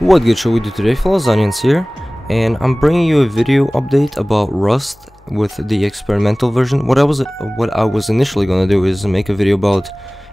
What good shall we do today fellas, Onions here, and I'm bringing you a video update about Rust with the experimental version. What I was what I was initially gonna do is make a video about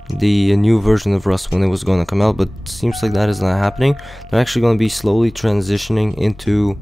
the new version of Rust when it was gonna come out, but seems like that is not happening. They're actually gonna be slowly transitioning into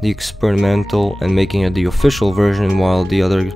the experimental and making it the official version, while the other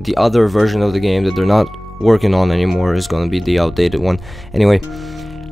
the other version of the game that they're not working on anymore is gonna be the outdated one. Anyway.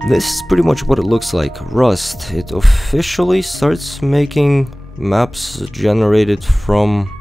This is pretty much what it looks like. Rust. It officially starts making maps generated from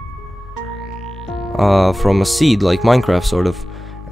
uh, from a seed, like Minecraft sort of.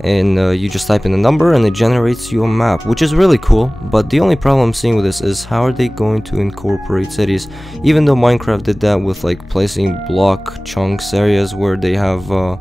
And uh, you just type in a number and it generates you a map, which is really cool. But the only problem I'm seeing with this is how are they going to incorporate cities? Even though Minecraft did that with like placing block chunks areas where they have uh,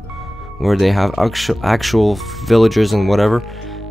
where they have actual actual villagers and whatever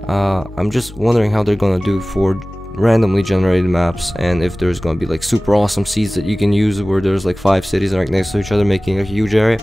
uh, I'm just wondering how they're gonna do for randomly generated maps and if there's gonna be like super awesome seeds that you can use where there's like five cities right next to each other making a huge area.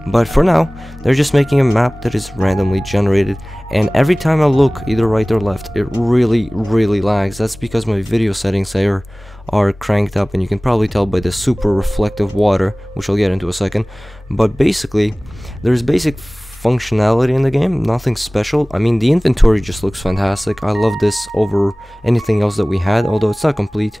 But for now they're just making a map that is randomly generated and every time I look either right or left it really really lags. That's because my video settings are are cranked up and you can probably tell by the super reflective water which I'll get into a second. But basically there's basic functionality in the game, nothing special. I mean, the inventory just looks fantastic. I love this over anything else that we had, although it's not complete.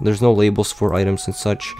There's no labels for items and such.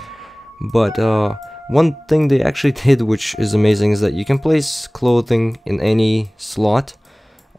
But uh, one thing they actually did, which is amazing, is that you can place clothing in any slot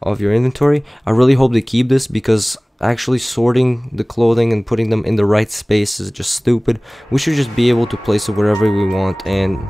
of your inventory. I really hope they keep this because actually sorting the clothing and putting them in the right space is just stupid. We should just be able to place it wherever we want and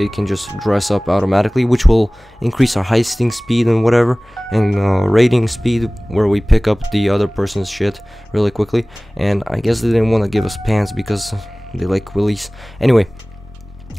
it can just dress up automatically which will increase our heisting speed and whatever and uh, raiding speed where we pick up the other person's shit really quickly. And I guess they didn't want to give us pants because they like willies. Anyway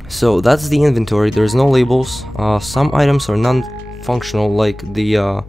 so that's the inventory. There's no labels. Uh, some items are non-functional like the uh,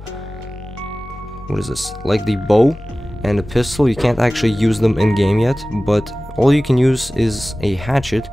what is this? Like the bow and the pistol. You can't actually use them in game yet but all you can use is a hatchet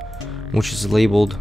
which is labeled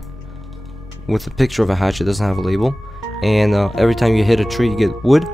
with a picture of a hatchet doesn't have a label. And uh, every time you hit a tree you get wood.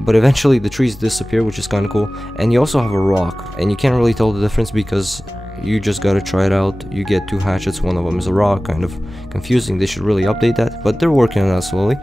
But eventually the trees disappear which is kind of cool. And you also have a rock. And you can't really tell the difference because you just gotta try it out. You get two hatchets one of them is a rock kind of confusing. They should really update that. But they're working on that slowly.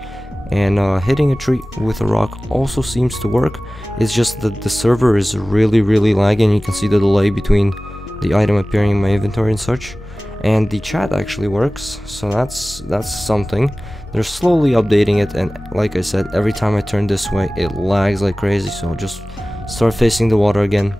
And uh, hitting a tree with a rock also seems to work. It's just that the server is really really lagging. You can see the delay between the item appearing in my inventory and such and the chat actually works so that's that's something. They're slowly updating it and like I said every time I turn this way it lags like crazy so just start facing the water again.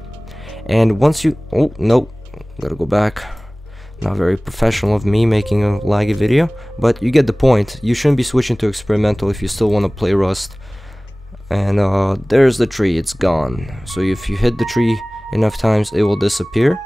And once you oh nope gotta go back. Not very professional of me making a laggy video but you get the point. You shouldn't be switching to experimental if you still want to play rust. And uh, there's the tree it's gone. So if you hit the tree enough times it will disappear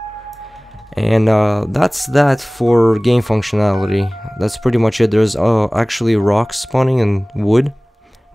and uh, that's that for game functionality. That's pretty much it. There's uh, actually rocks spawning and wood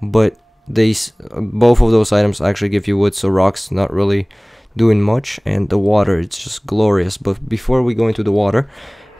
but they both of those items actually give you wood so rocks not really doing much. And the water it's just glorious. But before we go into the water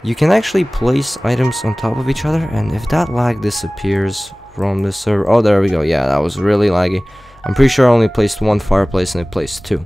you can actually place items on top of each other and if that lag disappears from the server oh there we go. Yeah that was really laggy. I'm pretty sure I only placed one fireplace and it placed two.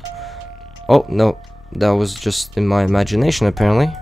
Oh no that was just in my imagination apparently.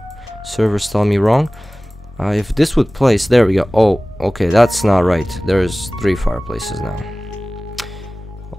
Servers tell me wrong. Uh, if this would place there we go. Oh okay that's not right. There's three fireplaces now.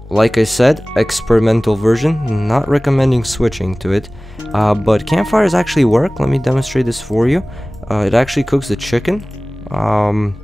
Like I said experimental version not recommending switching to it. Uh, but campfires actually work. Let me demonstrate this for you. Uh, it actually cooks the chicken. Um,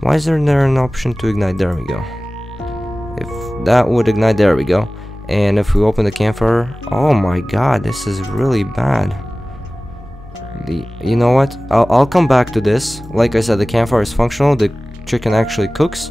why is there an option to ignite? There we go. If that would ignite there we go and if we open the campfire, oh my god, this is really bad. The, you know what? I'll, I'll come back to this. Like I said, the campfire is functional. The chicken actually cooks.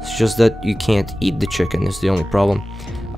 It's just that you can't eat the chicken is the only problem.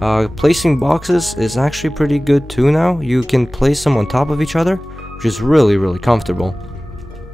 Uh, placing boxes is actually pretty good too now. You can place them on top of each other, which is really, really comfortable.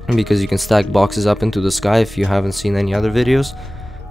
Because you can stack boxes up into the sky if you haven't seen any other videos.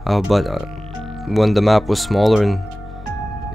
Uh, but uh, when the map was smaller and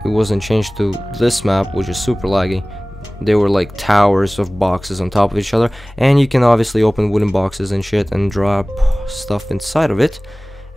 it wasn't changed to this map which is super laggy. They were like towers of boxes on top of each other and you can obviously open wooden boxes and shit and drop stuff inside of it.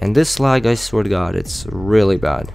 And this lag I swear to god it's really bad.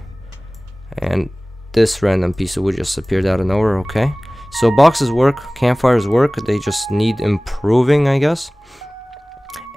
And this random piece of wood just appeared out of nowhere okay? So boxes work, campfires work, they just need improving, I guess.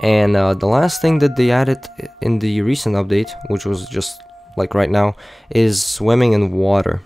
And uh, the last thing that they added in the recent update, which was just like right now, is swimming in water.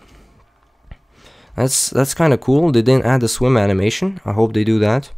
That's that's kind of cool. They didn't add the swim animation. I hope they do that.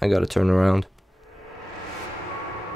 I gotta turn around.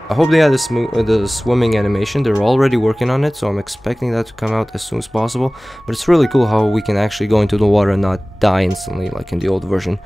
I hope they add the, uh, the swimming animation. They're already working on it, so I'm expecting that to come out as soon as possible. But it's really cool how we can actually go into the water and not die instantly like in the old version.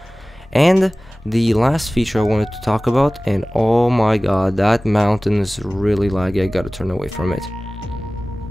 And the last feature I wanted to talk about, and oh my god, that mountain is really laggy. I gotta turn away from it.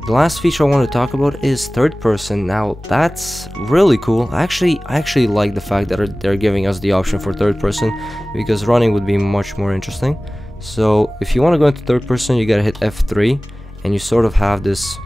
The last feature I want to talk about is third person. Now that's really cool. Actually, I actually like the fact that they're giving us the option for third person because running would be much more interesting. So if you want to go into third person, you gotta hit F3, and you sort of have this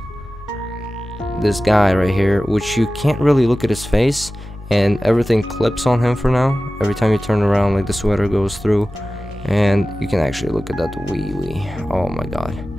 this guy right here, which you can't really look at his face, and everything clips on him for now. Every time you turn around, like the sweater goes through, and you can actually look at that wee wee. Oh my god.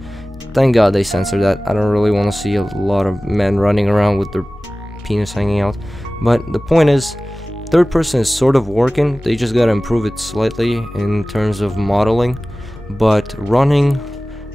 Thank god they censored that. I don't really want to see a lot of men running around with their penis hanging out. But the point is, third person is sort of working. They just gotta improve it slightly in terms of modeling but running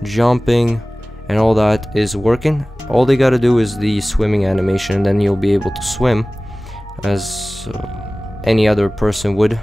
jumping and all that is working all they gotta do is the swimming animation and then you'll be able to swim as uh, any other person would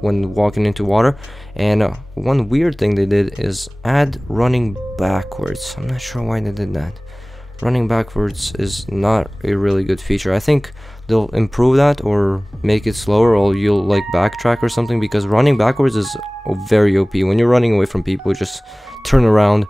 when walking into water and uh, one weird thing they did is add running backwards I'm not sure why they did that running backwards is not a really good feature I think they'll improve that or make it slower or you'll like backtrack or something because running backwards is very OP. When you're running away from people, just turn around,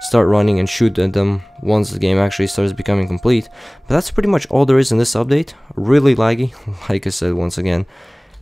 start running and shoot at them once the game actually starts becoming complete. But that's pretty much all there is in this update. Really laggy, like I said once again.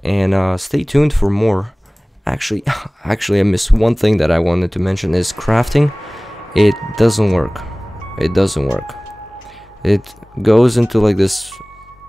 And uh, stay tuned for more. Actually, actually I missed one thing that I wanted to mention is crafting. It doesn't work. It doesn't work. It goes into like this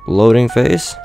loading phase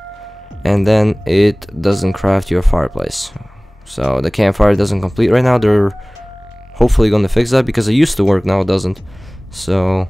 and then it doesn't craft your fireplace so the campfire doesn't complete right now they're hopefully gonna fix that because it used to work now it doesn't so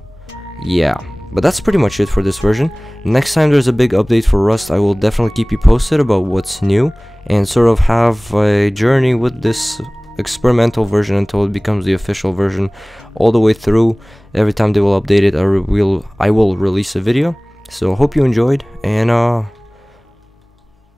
yeah but that's pretty much it for this version. Next time there's a big update for rust i will definitely keep you posted about what's new and sort of have a journey with this experimental version until it becomes the official version all the way through. Every time they will update it i will i will release a video. So hope you enjoyed and uh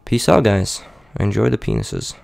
peace out guys. Enjoy the penises